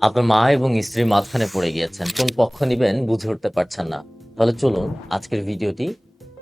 আপনার মা এবং স্ত্রীর মাঝখানে পড়ে গিয়েছেন। কোন পক্ষ নিবেন বুঝে উঠতে পারছেন না। তাহলে চলুন আজকের ভিডিওটি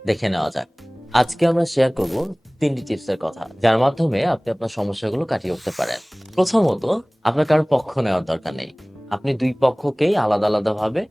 দেখে নেওয়া যাক। আজকে আমরা শেয়ার করব তিনটি টিপসের কথা, যার মাধ্যমে আপনি আপনার সমস্যাগুলো কাটিয়ে উঠতে পারেন। প্রথমত, আপনার কারও পক্ষ নেওয়ার দরকার নেই। আপনি দুই পক্ষকেই আলাদা আলাদাভাবে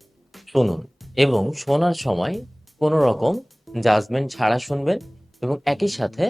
শুনুন এবং শোনার সময় কোনো রকম জাজমেন্ট ছাড়া শুনবেন এবং একই সাথে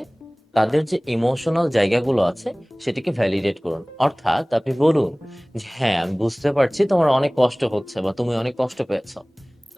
তাদের যে ইমোশনাল জায়গাগুলো আছে, সেটিকে ভ্যালিডেট করুন। অর্থাৎ আপনি বলুন যে হ্যাঁ আমি বুঝতে পারছি তোমার অনেক কষ্ট হচ্ছে বা তুমি অনেক কষ্ট পেয়েছ।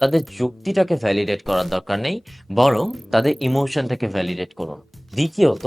তাদের যুক্তিটাকে ভ্যালিডেট করার দরকার নেই, বরং তাদের ইমোশনটাকে ভ্যালিডেট করুন। দ্বিতীয়ত,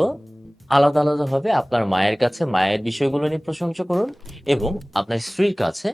আলাদা আলাদাভাবে আপনার মায়ের কাছে মায়ের বিষয়গুলো নিয়ে প্রশংসা করুন এবং আপনার স্ত্রীর কাছে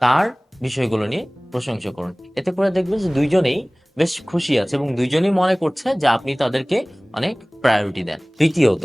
তার বিষয়গুলো নিয়ে প্রশংসা করুন। এতে করে দেখবেন যে দুইজনেই বেশ খুশি আছে এবং দুইজনেই মনে করছে যে আপনি তাদেরকে অনেক প্রায়োরিটি দেন। তৃতীয়ত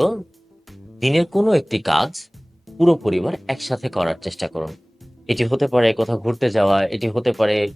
দিনের কোনো একটি কাজ পুরো পরিবার একসাথে করার চেষ্টা করুন। এটি হতে পারে কোথাও ঘুরতে যাওয়া, এটি হতে পারে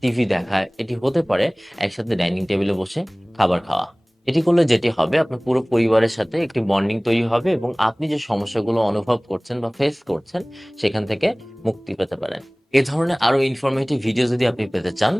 টিভি দেখা, এটি হতে পারে একসাথে ডাইনিং টেবিলে বসে খাবার খাওয়া। এটি করলে যেটি হবে, আপনার পুরো পরিবারের সাথে একটি বন্ডিং তৈরি হবে এবং আপনি যে সমস্যাগুলো অনুভব করছেন বা ফেস করছেন, সেখান থেকে মুক্তি পেতে পারেন। এ ধরনের আরও ইনফরমেটিভ ভিডিও যদি আপনি পেতে চান,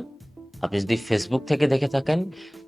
আপনি যদি ফেসবুক থেকে দেখে থাকেন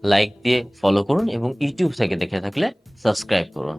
লাইক দিয়ে ফলো করুন এবং ইউটিউব থেকে দেখে থাকলে সাবস্ক্রাইব করুন।